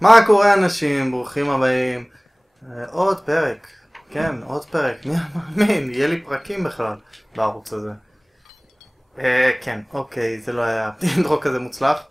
מה קורה אנשים? ברוכים הבאים. אה, עוד פרק. כן, עוד פרק. מי מאמין? יהיה לי פרקים בכלל בערוץ הזה. אה, כן, אוקיי, זה לא היה אינטרו כזה מוצלח.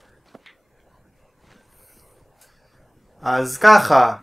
אז ככה.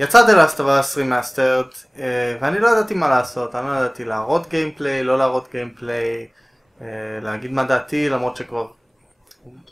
יצא The Last of Us Remastered, ואני לא ידעתי מה לעשות, אני לא ידעתי להראות גיימפליי, לא להראות גיימפליי, אה, להגיד מה דעתי, למרות שכבר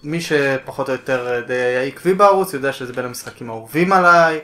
מי שפחות או יותר די היה עקבי בערוץ יודע שזה בין המשחקים האהובים עליי,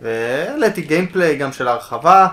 והעליתי גיימפליי גם של ההרחבה,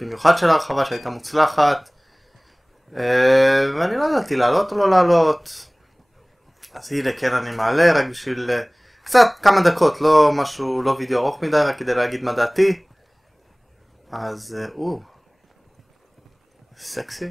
במיוחד של ההרחבה שהייתה מוצלחת, אה, ואני לא ידעתי לעלות או לא לעלות, אז הנה כן אני מעלה רק בשביל... אה, קצת כמה דקות, לא משהו, לא וידאו ארוך מדי, רק כדי להגיד מה דעתי. אז, אה, או, סקסי.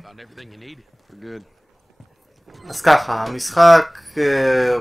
אז ככה, המשחק אה,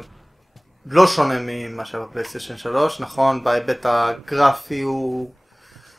לא שונה ממה שהיה בפלייסטיישן 3, נכון, בהיבט הגרפי הוא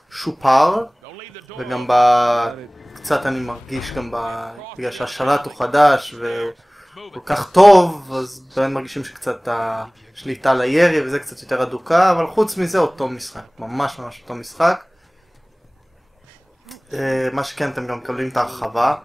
שופר, וגם ב... קצת אני מרגיש גם ב... בגלל שהשלט הוא חדש וכל כך טוב, אז באמת מרגישים שקצת השליטה לירי וזה קצת יותר אדוקה, אבל חוץ מזה אותו משחק, ממש ממש אותו משחק. אה, מה שכן, אתם גם מקבלים את ההרחבה.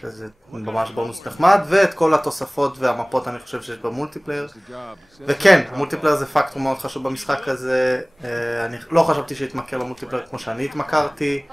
שזה ממש בונוס נחמד, ואת כל התוספות והמפות אני חושב שיש ב multiplayer. וכן, ה multiplayer זה פקטור מאוד חשוב במשחק הזה, אה, אני לא חשבתי שאתמכר ל multiplayer כמו שאני התמכרתי.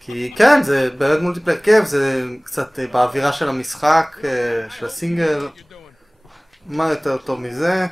כי כן, זה באמת multiplayer כיף, זה קצת אה, באווירה של המשחק, אה, של הסינגל. מה יותר טוב מזה?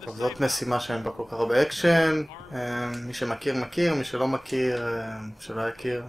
טוב, זאת משימה שאין בה כל כך הרבה אקשן, אה, מי שמכיר מכיר, מי שלא מכיר, אה, שלא יכיר.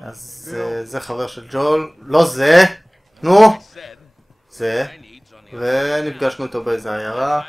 אז אה, זה חבר של ג'ול, לא זה, נו, זה, ונפגשנו איתו באיזה עיירה,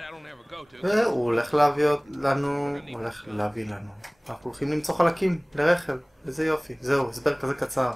והוא הולך להביא לנו, הוא הולך להביא לנו. אנחנו הולכים למצוא חלקים לרכב, איזה יופי, זהו, הסבר כזה קצר.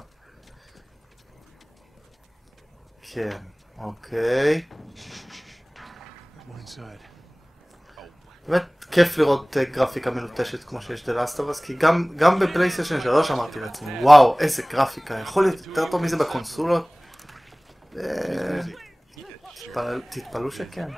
כן, אוקיי. באמת כיף לראות uh, גרפיקה מלוטשת כמו שיש The Last of Us, כי גם, גם בפלייסטיישן 3 אמרתי לעצמי, וואו, איזה גרפיקה, יכול להיות יותר טוב מזה בקונסולות? אה, תתפלאו שכן.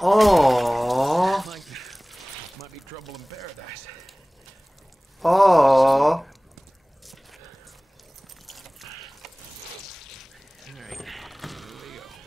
או... או...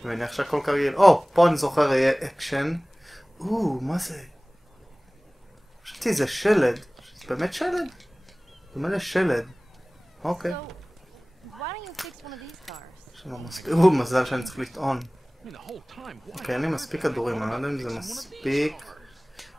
אני מניח שהכל כרגיל. או, פה אני זוכר יהיה אקשן. או, מה זה? חשבתי זה שלד. זה באמת שלד? זה מלא שלד. אוקיי. יש לנו מספיק... או, מזל שאני צריך לטעון. אוקיי, אין לי מספיק כדורים, אני לא יודע אם זה מספיק.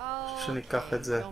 אני חושב שאני אקח את זה.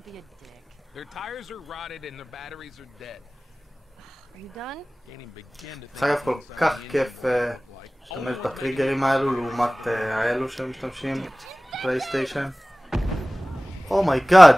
דרך אגב, כל כך כיף להשתמש בטריגרים האלו לעומת האלו שמשתמשים ב PlayStation. Oh my God!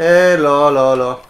אה, לא, לא, לא.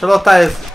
שלא תעז.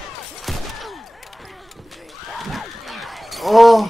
או!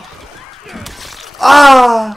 אה!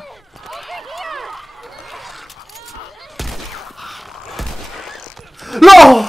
לא!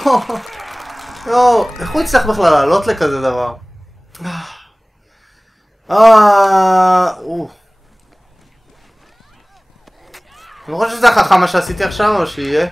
לא, איך הוא יצטרך בכלל לעלות לכזה דבר? אה... אני לא חושב שזה החכם מה שעשיתי עכשיו, או שיהיה?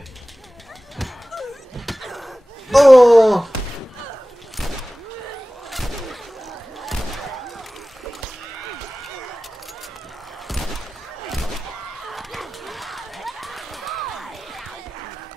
או...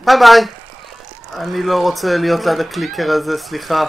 ביי ביי אני לא רוצה להיות ליד הקליקר הזה, סליחה.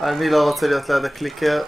אני לא רוצה להיות ליד הקליקר.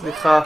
סליחה.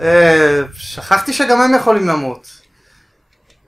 אה, שכחתי שגם הם יכולים למות.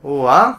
או-אה.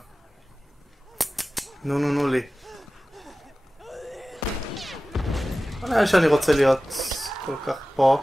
נו נו נו לי. לא נראה שאני רוצה להיות כל כך פה.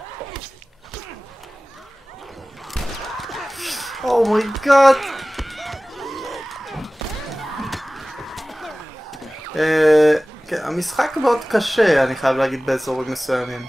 oh my god! כן, המשחק מאוד קשה, אני חייב להגיד באזורים מסוימים.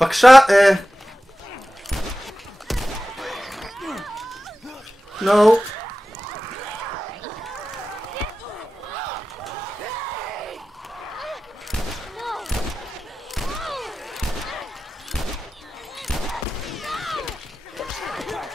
בבקשה, אה... נו.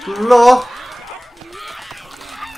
לא.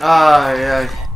איי איי.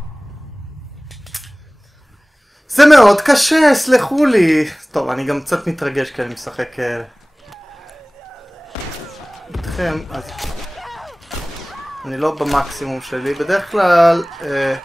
זה מאוד קשה, סלחו לי. טוב, אני גם קצת מתרגש כי אני משחק אה, איתכם, אז... אני לא במקסימום שלי. בדרך כלל... אה...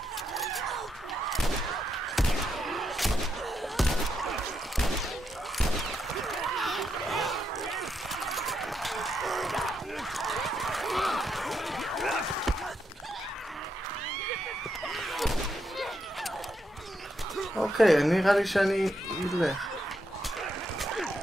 אוקיי, נראה לי שאני אלך.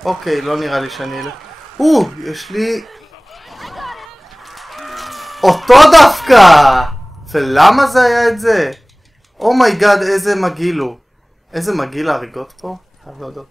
אוקיי, לא נראה לי שאני אלך. או, יש לי... אותו דווקא! ולמה זה היה את זה? oh my god, oh איזה מגעיל הוא. איזה מגעיל ההריגות פה? חייב להודות.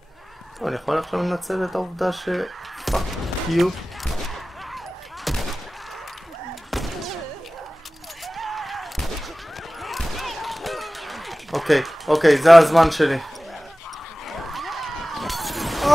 טוב, אני יכול עכשיו לנצל את העובדה ש... fuck you. אוקיי, אוקיי, זה הזמן שלי. או!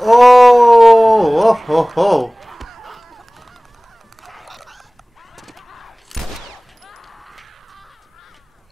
או! או! או!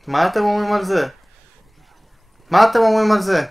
מה אתם אומרים על זה? מה אתם אומרים על זה?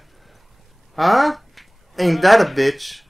אה? ain't that a bitch?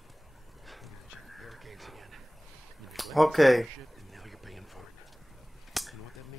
אוקיי.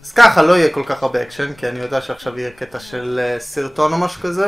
אז ככה לא יהיה כל כך הרבה אקשן, כי אני יודע שעכשיו יהיה קטע של אה, סרטון או משהו כזה.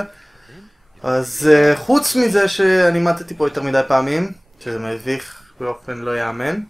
אז אה, חוץ מזה שאני מתתי פה יותר מדי פעמים, שזה מביך באופן לא יאמן.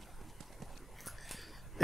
אה,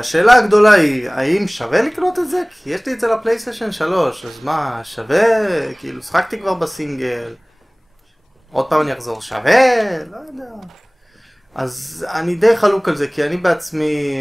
השאלה הגדולה היא, האם שווה לקנות את זה? כי יש לי את זה לפלייסטיישן 3, אז מה, שווה? כאילו, שחקתי כבר בסינגל. עוד פעם אני אחזור, שווה? לא יודע. אז אני די חלוק על זה, כי אני בעצמי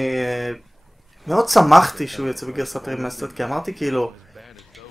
מאוד שמחתי שהוא יצא בגרסת remastered, כי אמרתי כאילו,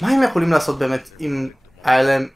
מה הם יכולים לעשות באמת אם היה להם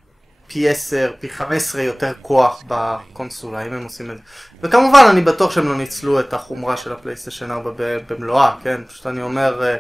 פי 10, פי 15 יותר כוח בקונסולה, אם הם עושים את זה. וכמובן, אני בטוח שהם לא ניצלו את החומרה של הפלייסטיישן 4 במלואה, כן? פשוט אני אומר, אה,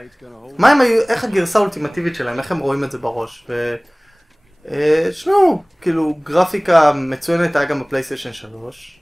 מה הם היו, איך הגרסה האולטימטיבית שלהם, איך הם רואים את זה בראש. ו... תשמעו, אה, כאילו, גרפיקה מצוינת היה גם בפלייסטיישן 3.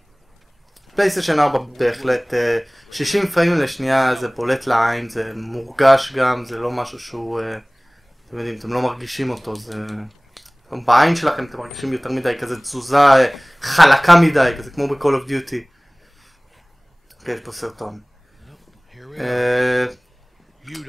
פלייסטיישן 4 בהחלט 60 אה, פריימים לשנייה זה בולט לעין, זה מורגש גם, זה לא משהו שהוא, אה, אתם יודעים, אתם לא מרגישים אותו, זה... בעין שלכם אתם מרגישים יותר מדי, כזה תזוזה אה, חלקה מדי, כזה כמו ב-call of duty. אוקיי, יש פה סרטון.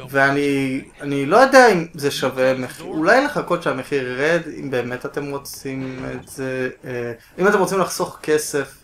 ואני אני לא יודע אם זה שווה מחיר, אולי לחכות שהמחיר ירד, אם באמת אתם רוצים את זה, אם אתם רוצים לחסוך כסף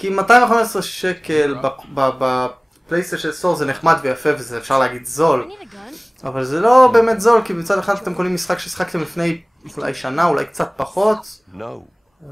כי 215 שקל בפלייסטיישן סטור זה נחמד ויפה וזה אפשר להגיד זול. אבל זה לא באמת זול כי מצד אחד אתם קונים משחק ששחקתם לפני אולי שנה אולי קצת פחות.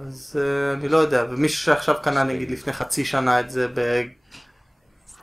אז uh, אני לא יודע ומישהו שעכשיו קנה נגיד לפני חצי שנה את זה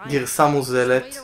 בגרסה מוזלת.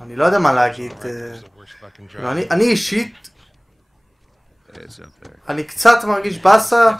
אני לא יודע מה להגיד uh, אני, אני אישית אני קצת מרגיש באסה,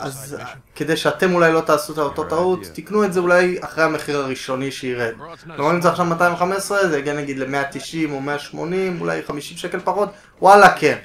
אז כדי שאתם אולי לא תעשו את אותו טעות, תקנו את זה אולי אחרי המחיר הראשוני שירד. כלומר אם זה עכשיו 215, זה יגיע נגיד ל-190 או 180, אולי 50 שקל פחות, וואלה כן.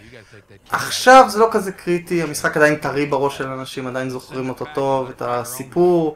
עכשיו זה לא כזה קריטי, המשחק עדיין טרי בראש של אנשים, עדיין זוכרים אותו טוב, את הסיפור.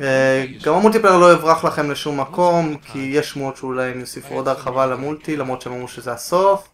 אה, גם המולטיפלר לא יברח לכם לשום מקום, כי יש שמועות שאולי הם יוסיפו עוד הרחבה למולטי, למרות שהם אמרו שזה הסוף.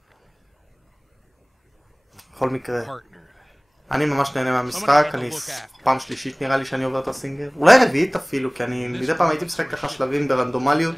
בכל מקרה, אני ממש נהנה מהמשחק, אני פעם שלישית נראה לי שאני עובר את הסינגל, אולי רביעית אפילו, כי אני מדי פעם הייתי משחק ככה שלבים ברנדומליות,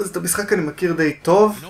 אז את המשחק אני מכיר די טוב.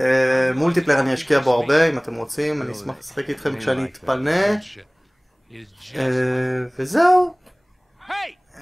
אה, מולטיפלר אני אשקיע בו הרבה, אם אתם רוצים, אני אשמח לשחק איתכם כשאני אתפנה. אה, וזהו.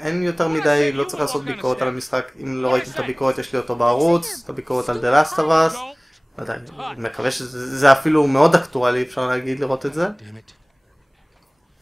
אין יותר מדי, לא צריך לעשות ביקורת על המשחק, אם לא ראיתם את הביקורת יש לי אותו בערוץ, את הביקורת על The Last of Us. לא יודע, אני מקווה שזה אפילו מאוד אקטואלי, אפשר להגיד, לראות את זה.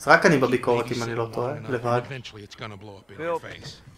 אז רק אני בביקורת, אם אני לא טועה, לבד.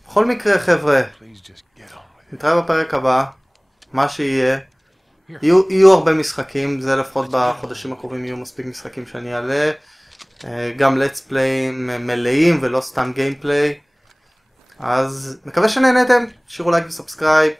בכל מקרה, חבר'ה, נתראה בפרק הבא, מה שיהיה. יהיו, יהיו הרבה משחקים, זה לפחות בחודשים הקרובים יהיו מספיק משחקים שאני אעלה. אה, גם let's play מלאים ולא סתם gameplay. אז מקווה שנהנתם, תשאירו לייק ו subscribe,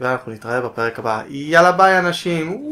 ואנחנו נתראה בפרק הבא. יאללה ביי אנשים!